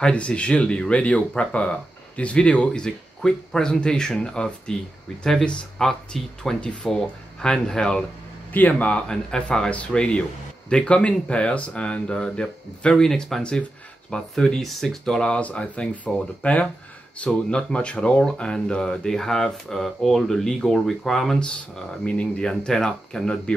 Hi, this is Gilles, the radio prepper. This video is a quick presentation of the Retevis RT24 handheld PMR and FRS radio. They come in pairs and uh, they're very inexpensive. It's about $36 I think for the pair. So not much at all and uh, they have uh, all the legal requirements, uh, meaning the antenna cannot be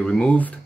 removed.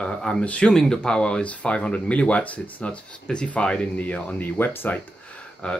Uh, I'm assuming the power is 500 milliwatts. It's not specified in the uh, on the website.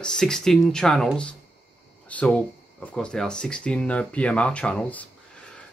16 channels. So of course there are 16 PMR channels.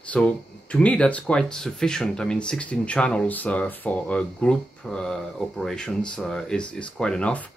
So to me that's quite sufficient. I mean 16 channels uh, for group uh, operations uh, is, is quite enough.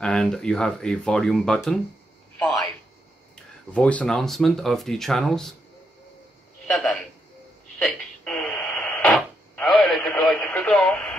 And you have a volume button. 5. Voice announcement of the channels. 7.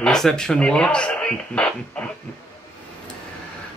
Reception works.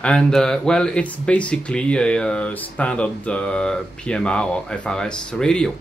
and uh, well, it's basically a, uh, standard uh, PMR or FRS radio.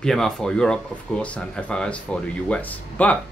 PMR for Europe, of course, and FRS for the US. But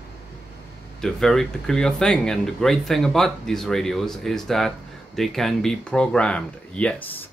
the very peculiar thing and the great thing about these radios is that they can be programmed. Yes,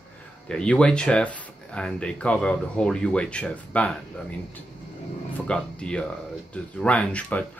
they're UHF and they cover the whole UHF band. I mean, forgot the, uh, the, the range, but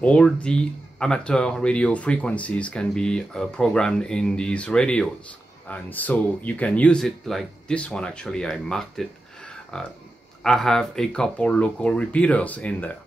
all the amateur radio frequencies can be uh, programmed in these radios. And so you can use it like this one, actually, I marked it. Uh, I have a couple local repeaters in there.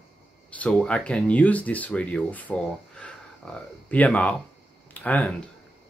So I can use this radio for uh, PMR and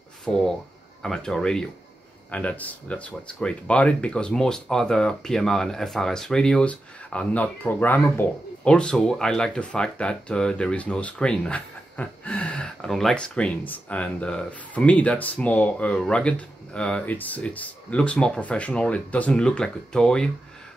for amateur radio. And that's, that's what's great about it because most other PMR and FRS radios are not programmable. Also, I like the fact that uh, there is no screen. I don't like screens and uh, for me that's more uh, rugged. Uh, it's it's looks more professional. It doesn't look like a toy.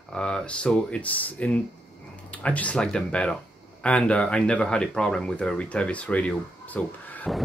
Uh, so it's in, I just like them better. And uh, I never had a problem with a Retevis radio. So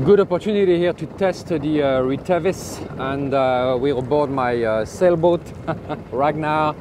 good opportunity here to test the Retevis and we're aboard my sailboat Ragnar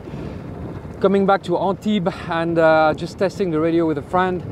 coming back to Antibes and uh, just testing the radio with a friend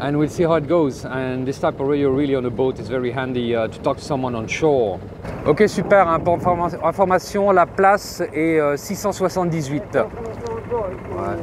and we'll see how it goes and this type of radio really on a boat is very handy uh, to talk to someone on shore. Ok super, hein, pour information la place est euh, 678. Ouais.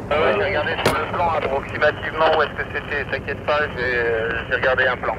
Ah ouais, j'ai regardé sur le plan approximativement où est-ce que c'était, t'inquiète pas, j'ai regardé un plan.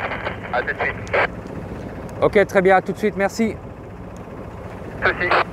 A tout de suite. Ok, très bien, à tout de suite, merci. Ceci.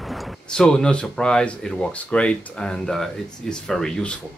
So, no surprise, it works great and uh, it's, it's very useful.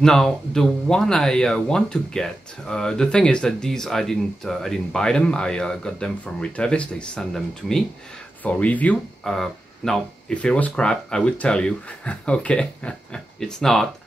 Now, the one I uh, want to get, uh, the thing is that these I didn't uh, I didn't buy them. I uh, got them from Retevis. They sent them to me for review. Uh, now, if it was crap, I would tell you. okay, it's not.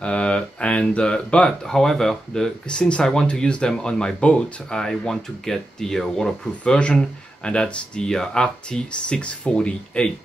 And but however, the, since I want to use them on my boat, I want to get the waterproof version, and that's the RT648.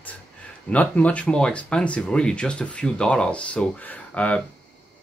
Not much more expensive, really, just a few dollars. So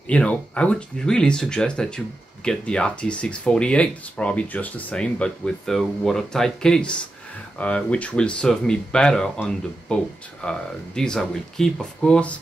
you know, I would really suggest that you get the RT648. It's probably just the same, but with the watertight case, uh, which will serve me better on the boat. Uh, these I will keep, of course.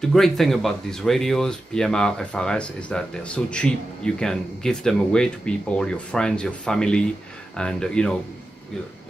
The great thing about these radios, PMR, FRS, is that they're so cheap. You can give them away to people, your friends, your family, and, uh, you know,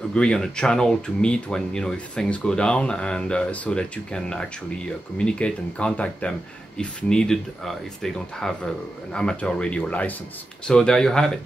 agree on a channel to meet when you know if things go down and uh, so that you can actually uh, communicate and contact them if needed uh, if they don't have a, an amateur radio license. So there you have it.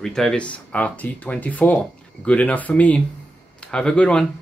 Retevis RT24 good enough for me. Have a good one